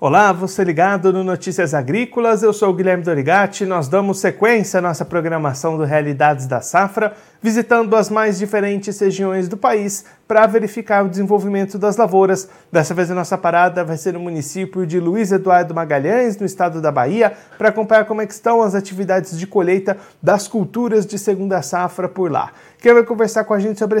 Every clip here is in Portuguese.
Olá, você ligado no Notícias Agrícolas, eu sou o Guilherme Dorigati. Nós damos sequência à nossa programação do Realidades da Safra, visitando as mais diferentes regiões do país para verificar o desenvolvimento das lavouras. Dessa vez a nossa parada vai ser no município de Luiz Eduardo Magalhães, no estado da Bahia, para acompanhar como é estão as atividades de colheita das culturas de segunda safra por lá. Quem vai conversar com a gente sobre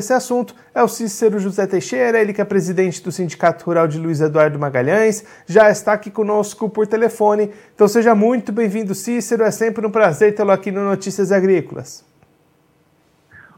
esse assunto é o Cícero José Teixeira, ele que é presidente do Sindicato Rural de Luiz Eduardo Magalhães, já está aqui conosco por telefone. Então seja muito bem-vindo, Cícero. É sempre um prazer tê-lo aqui no Notícias Agrícolas.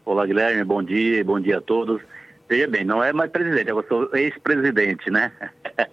Olá, Guilherme. Bom dia, bom dia a todos. Veja bem, não é mais presidente, eu sou ex-presidente, né?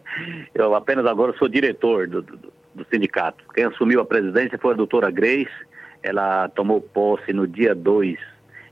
Eu apenas agora sou diretor do, do, do sindicato. Quem assumiu a presidência foi a doutora Grace. Ela tomou posse no dia 2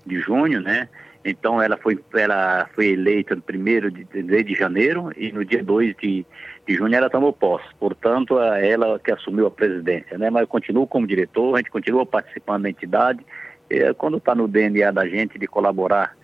de junho, né? Então ela foi, ela foi eleita no primeiro de, de, janeiro e no dia 2 de, de junho ela tomou posse. Portanto, é ela que assumiu a presidência, né? Mas eu continuo como diretor, a gente continua participando da entidade. E, quando está no DNA da gente de colaborar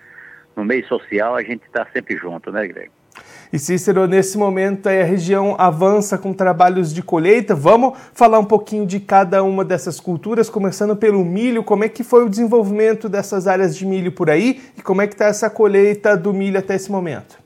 no meio social, a gente está sempre junto, né, Greg? E Cícero, nesse momento a região avança com trabalhos de colheita. Vamos falar um pouquinho de cada uma dessas culturas, começando pelo milho. Como é que foi o desenvolvimento dessas áreas de milho por aí e como é que está essa colheita do milho até esse momento?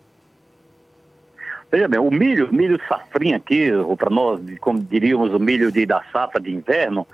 Veja bem, o milho, milho safrinha aqui, ou para nós, como diríamos, o milho de, da safra de inverno,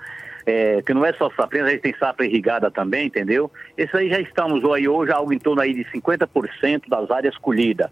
é, que não é só safrinha, a gente tem safra irrigada também, entendeu? Esse aí já estamos aí hoje algo em torno aí de 50% das áreas colhidas.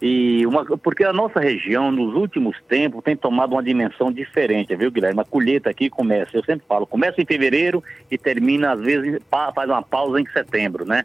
E uma, porque a nossa região, nos últimos tempos, tem tomado uma dimensão diferente, viu, Guilherme? A colheita aqui começa, eu sempre falo, começa em fevereiro e termina, às vezes, faz uma pausa em setembro, né?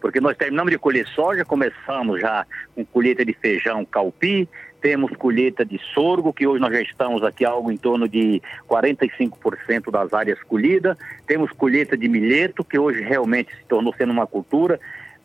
Porque nós terminamos de colher soja, começamos já com colheita de feijão calpi, temos colheita de sorgo, que hoje nós já estamos aqui algo em torno de 45% das áreas colhidas, temos colheita de milheto, que hoje realmente se tornou sendo uma cultura,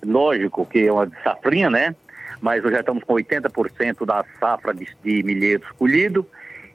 lógico que é uma safrinha, né? mas já estamos com 80% da safra de, de milhetos colhido.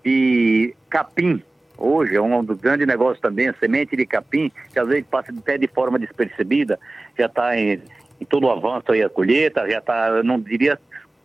E capim, hoje é um dos grandes negócios também, a semente de capim, que às vezes passa até de forma despercebida, já está em, em todo o avanço aí a colheita, já está, não diria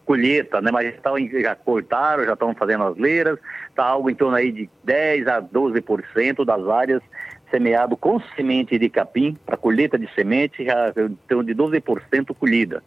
colheita, né? Mas já, tá, já cortaram, já estão fazendo as leiras, está algo em torno aí de 10 a 12% das áreas semeado com semente de capim, para colheita de semente, já tem de 12% colhida.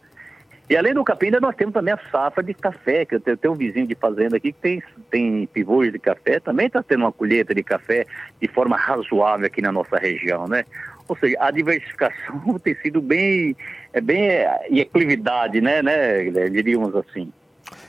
E além do capim, ainda nós temos também a safra de café, que eu tenho, tenho um vizinho de fazenda aqui que tem, tem pivôs de café, também está tendo uma colheita de café de forma razoável aqui na nossa região, né? Ou seja, a diversificação tem sido bem, é bem e equilibrada, né, né, diríamos assim.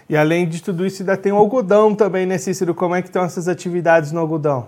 E além de tudo isso, ainda tem o algodão também, né, Cícero? Como é que estão essas atividades no algodão?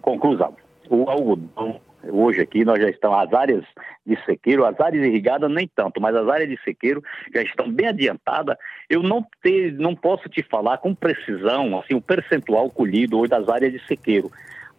Conclusão. O algodão Hoje aqui nós já estamos, as áreas de sequeiro, as áreas irrigadas nem tanto, mas as áreas de sequeiro já estão bem adiantadas. Eu não, te, não posso te falar com precisão, assim, o percentual colhido hoje das áreas de sequeiro.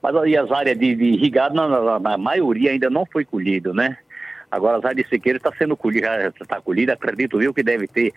Mas aí as áreas de, de irrigado, na, na, na, maioria ainda não foi colhido, né? Agora as áreas de sequeiro está sendo colhida, está colhida, acredito eu que deve ter,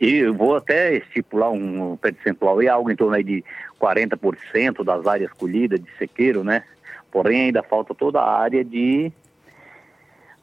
e eu vou até estipular um percentual, e algo em torno aí de 40% das áreas colhidas de sequeiro, né? Porém, ainda falta toda a área de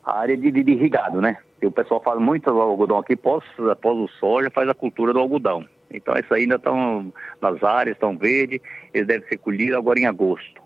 a área de, de, de irrigado, né? E o pessoal fala muito algodão aqui, após, após o soja, faz a cultura do algodão. Então, isso ainda estão nas áreas, estão verdes, eles devem ser colhidos agora em agosto.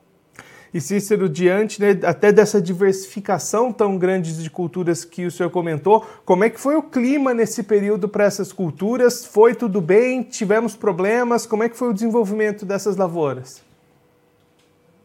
E Cícero, diante né, até dessa diversificação tão grande de culturas que o senhor comentou, como é que foi o clima nesse período para essas culturas? Foi tudo bem? Tivemos problemas? Como é que foi o desenvolvimento dessas lavouras?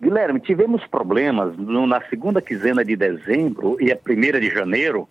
Guilherme, tivemos problemas no, na segunda quinzena de dezembro e a primeira de janeiro.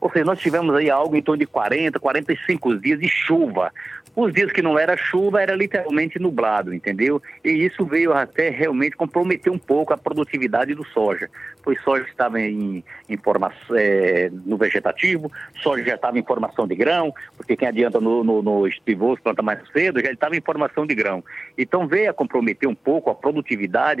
Ou seja, nós tivemos aí algo em torno de 40, 45 dias de chuva. Os dias que não era chuva era literalmente nublado, entendeu? E isso veio até realmente comprometer um pouco a produtividade do soja, pois soja estava em, em formação, é, no vegetativo, soja já estava em formação de grão, porque quem adianta no, no, no planta mais cedo, já estava em formação de grão. Então veio a comprometer um pouco a produtividade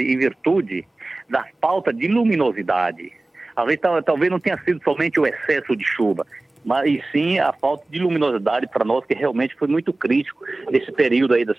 em virtude da falta de luminosidade. Talvez não tenha sido somente o excesso de chuva, mas e sim a falta de luminosidade para nós, que realmente foi muito crítico nesse período aí da,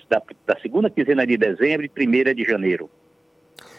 da segunda quinzena de dezembro e primeira de janeiro.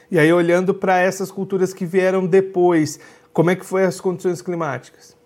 E aí, olhando para essas culturas que vieram depois, como é que foi as condições climáticas?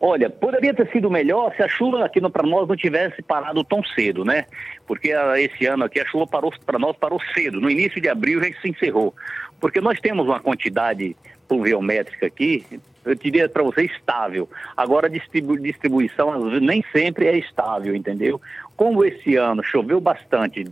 Olha, poderia ter sido melhor se a chuva aqui para nós não tivesse parado tão cedo, né? Porque a, ah, esse ano aqui a chuva parou para nós parou cedo. No início de abril já se encerrou. Porque nós temos uma quantidade pluviométrica aqui, eu diria para você estável. Agora a distribu distribuição nem sempre é estável, entendeu? Como esse ano choveu bastante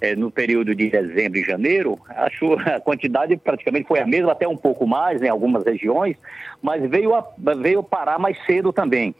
é, no período de dezembro e janeiro, a, chuva, a quantidade praticamente foi a mesma, até um pouco mais em algumas regiões, mas veio, a, veio parar mais cedo também.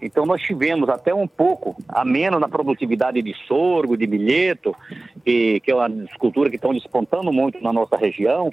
Então nós tivemos até um pouco a menos na produtividade de sorgo, de milheto, que, que é uma cultura que estão despontando muito na nossa região,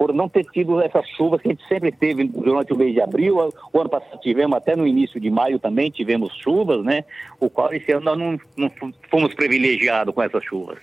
por não ter tido essas chuvas que a gente sempre teve durante o mês de abril. O ano passado tivemos, até no início de maio também tivemos chuvas, né? O qual esse ano nós não, não fomos privilegiados com essas chuvas.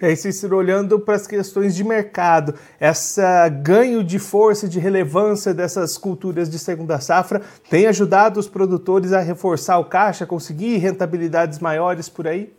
E aí, Cícero, olhando para as questões de mercado, esse ganho de força e de relevância dessas culturas de segunda safra tem ajudado os produtores a reforçar o caixa, conseguir rentabilidades maiores por aí?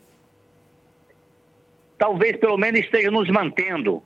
Talvez pelo menos esteja nos mantendo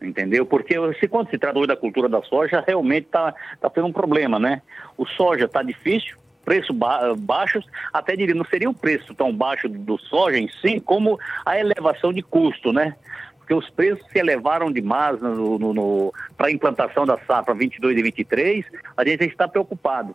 entendeu? Porque se quando se trata da cultura da soja, realmente está tá tendo um problema, né? O soja está difícil, preços ba baixos, até diria, não seria o preço tão baixo do soja em si, como a elevação de custo, né? Porque os preços se elevaram demais no, no, no para a implantação da safra 22 e 23, a gente está preocupado.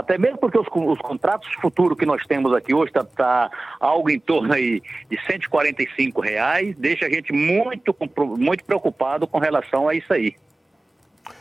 Até mesmo porque os, os contratos futuros que nós temos aqui hoje está tá algo em torno aí de 145 reais, deixa a gente muito, muito preocupado com relação a isso aí.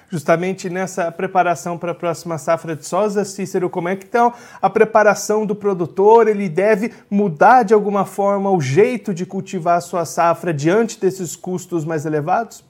Justamente nessa preparação para a próxima safra de soja, Cícero, como é que está a preparação do produtor? Ele deve mudar de alguma forma o jeito de cultivar a sua safra diante desses custos mais elevados?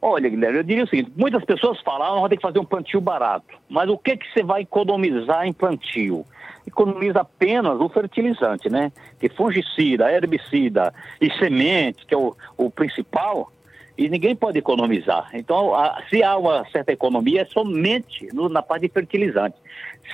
Olha, Guilherme, eu diria o seguinte: muitas pessoas falam, ah, vamos ter que fazer um plantio barato. Mas o que, que você vai economizar em plantio? Economiza apenas o fertilizante, né? Que fungicida, herbicida e semente, que é o, o principal, e ninguém pode economizar. Então, a, se há uma certa economia, é somente no, na parte de fertilizante.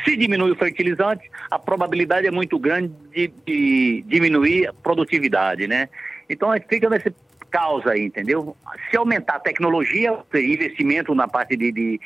Se diminui o fertilizante, a probabilidade é muito grande de, de diminuir a produtividade, né? Então, a gente fica nesse causa aí, entendeu? Se aumentar a tecnologia, investimento na parte de, de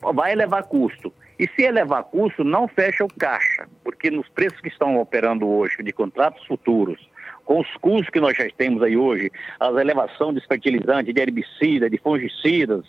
vai elevar custo. E se elevar custo, não fecha o caixa, porque nos preços que estão operando hoje de contratos futuros, com os custos que nós já temos aí hoje, as elevação de fertilizante, de herbicida, de fungicidas,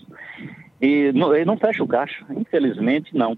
e não, não fecha o caixa. Infelizmente, não.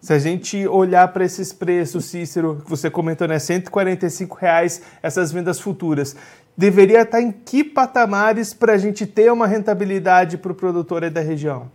Se a gente olhar para esses preços, Cícero, que você comentou, né, 145 reais essas vendas futuras, deveria estar em que patamares para a gente ter uma rentabilidade para o produtor aí da região?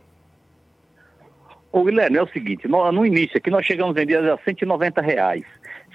Ô Guilherme, é o seguinte, no, início aqui nós chegamos a vender a 190 reais.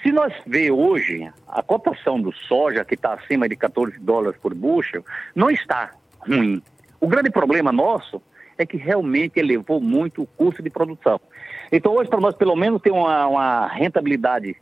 Se nós ver hoje a cotação do soja, que está acima de 14 dólares por bushel, não está ruim. O grande problema nosso é que realmente elevou muito o custo de produção. Então, hoje, para nós, pelo menos, ter uma, uma rentabilidade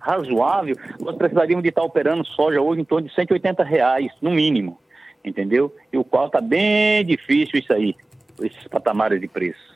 razoável, nós precisaríamos de estar operando soja hoje em torno de 180 reais, no mínimo, entendeu? E o qual está bem difícil isso aí, esses patamares de preço.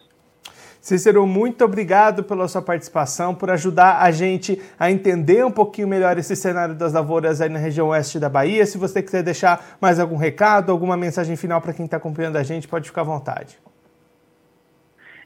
Cícero, muito obrigado pela sua participação, por ajudar a gente a entender um pouquinho melhor esse cenário das lavouras aí na região oeste da Bahia. Se você quiser deixar mais algum recado, alguma mensagem final para quem está acompanhando a gente, pode ficar à vontade.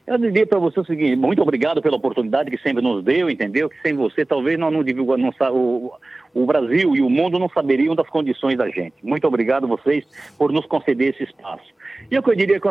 Eu diria para você o seguinte, muito obrigado pela oportunidade que sempre nos deu, entendeu? Que sem você talvez não, não, não o, o Brasil e o mundo não saberiam das condições da gente. Muito obrigado vocês por nos conceder esse espaço. E o que eu diria,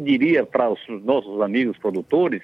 diria para os nossos amigos produtores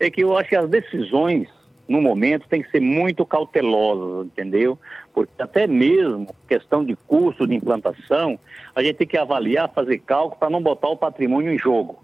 é que eu acho que as decisões no momento têm que ser muito cautelosas, entendeu? Porque até mesmo questão de custo de implantação, a gente tem que avaliar, fazer cálculo para não botar o patrimônio em jogo.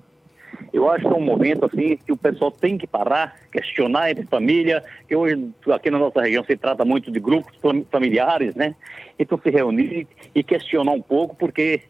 Eu acho que é um momento assim que o pessoal tem que parar, questionar entre família, que hoje aqui na nossa região se trata muito de grupos familiares, né? Então se reunir e questionar um pouco, porque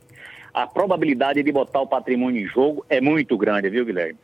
a probabilidade de botar o patrimônio em jogo é muito grande, viu, Guilherme?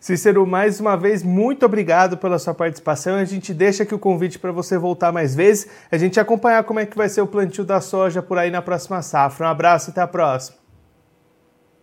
Cícero, mais uma vez, muito obrigado pela sua participação. A gente deixa aqui o convite para você voltar mais vezes, a gente acompanhar como é que vai ser o plantio da soja por aí na próxima safra. Um abraço e até a próxima.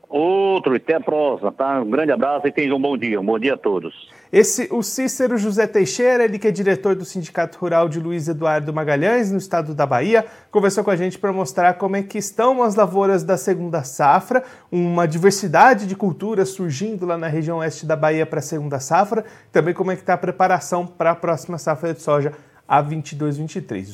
Outro, até a próxima, tá? Um grande abraço e tenham um bom dia. Um bom dia a todos. Esse, o Cícero José Teixeira, ele que é diretor do Sindicato Rural de Luiz Eduardo Magalhães, no estado da Bahia, conversou com a gente para mostrar como é que estão as lavouras da segunda safra, uma diversidade de culturas surgindo lá na região oeste da Bahia para a segunda safra, também como é que está a preparação para a próxima safra de soja a 22-23. O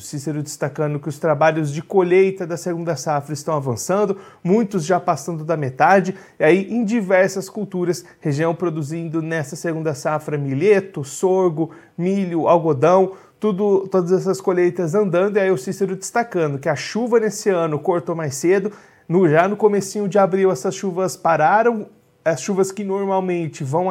Cícero destacando que os trabalhos de colheita da segunda safra estão avançando, muitos já passando da metade, e aí em diversas culturas, região produzindo nessa segunda safra milheto, sorgo, milho, algodão, tudo, todas essas colheitas andando, e aí o Cícero destacando que a chuva nesse ano cortou mais cedo, no, já no comecinho de abril essas chuvas pararam, as chuvas que normalmente vão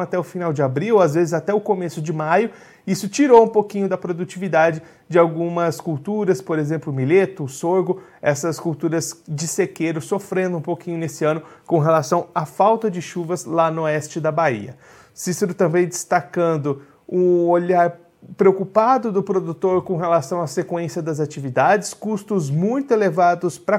até o final de abril, às vezes até o começo de maio, isso tirou um pouquinho da produtividade de algumas culturas, por exemplo, o milheto, o sorgo, essas culturas de sequeiro sofrendo um pouquinho nesse ano com relação à falta de chuvas lá no oeste da Bahia. Cícero também destacando um olhar preocupado do produtor com relação à sequência das atividades, custos muito elevados para a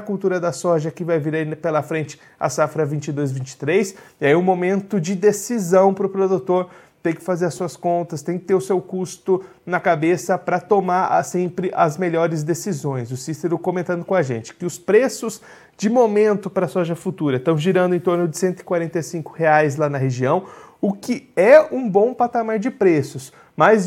cultura da soja que vai vir pela frente a safra 22-23, e aí um momento de decisão para o produtor tem que fazer as suas contas, tem que ter o seu custo na cabeça para tomar sempre as melhores decisões. O Cícero comentando com a gente que os preços de momento para a soja futura estão girando em torno de 145 reais lá na região, o que é um bom patamar de preços, mas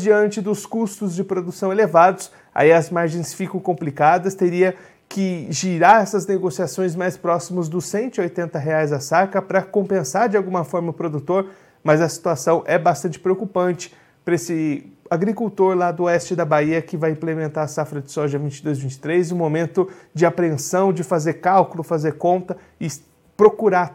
diante dos custos de produção elevados, aí as margens ficam complicadas, teria que girar essas negociações mais próximos dos 180 reais a saca para compensar de alguma forma o produtor mas a situação é bastante preocupante para esse agricultor lá do oeste da Bahia que vai implementar a safra de soja 22-23, um momento de apreensão, de fazer cálculo, fazer conta e procurar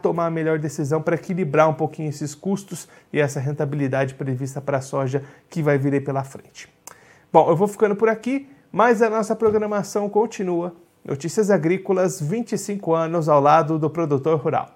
tomar a melhor decisão para equilibrar um pouquinho esses custos e essa rentabilidade prevista para a soja que vai vir aí pela frente. Bom, eu vou ficando por aqui, mas a nossa programação continua. Notícias Agrícolas, 25 anos ao lado do produtor rural.